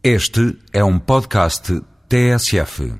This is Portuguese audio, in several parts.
Este é um podcast TSF.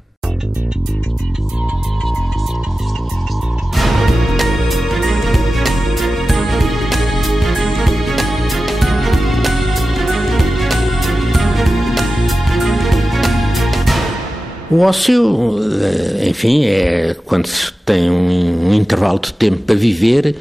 O ócio, eh, enfim, é quando se tem um, intervalo de tempo para viver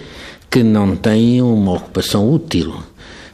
que não tem uma ocupação útil.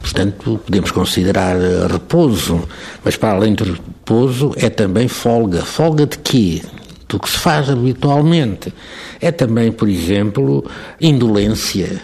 Portanto, podemos considerar repouso, mas para além do repouso é também folga. Folga de quê? Do que se faz habitualmente. É também, por exemplo, indolência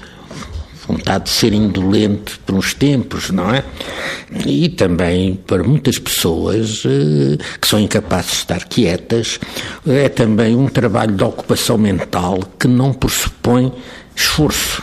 vontade de ser indolente por uns tempos, não é? E também para muitas pessoas eh, que são incapazes de estar quietas, é também um trabalho de ocupação mental que não pressupõe esforço,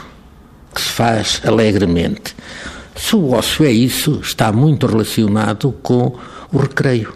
que se faz alegremente. Se o ócio é isso, está muito relacionado com o recreio,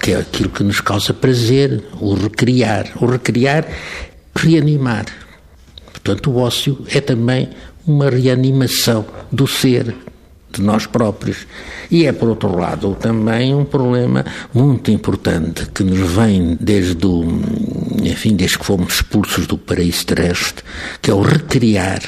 que é aquilo que nos causa prazer, o recriar. O recriar, reanimar. Portanto, o ócio é também uma reanimação do ser, de nós próprios. E é, por outro lado, também um problema muito importante que nos vem desde o, enfim, desde que fomos expulsos do paraíso terrestre, que é o recriar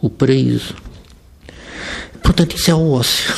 o paraíso. Portanto, isso é o ócio.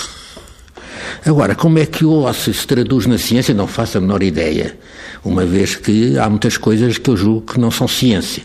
Agora, como é que o ócio se traduz na ciência? Não faço a menor ideia, uma vez que há muitas coisas que eu julgo que não são ciência.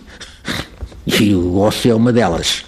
E o ócio é uma delas.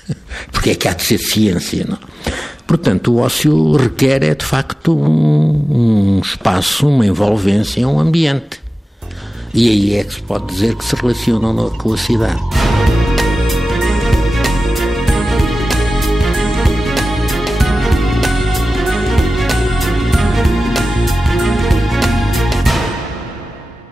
Porque é que há de ser ciência, não? Portanto, o ócio requer, é de facto, um, um espaço, uma envolvência, um ambiente. E aí é que se pode dizer que se relacionam com a cidade.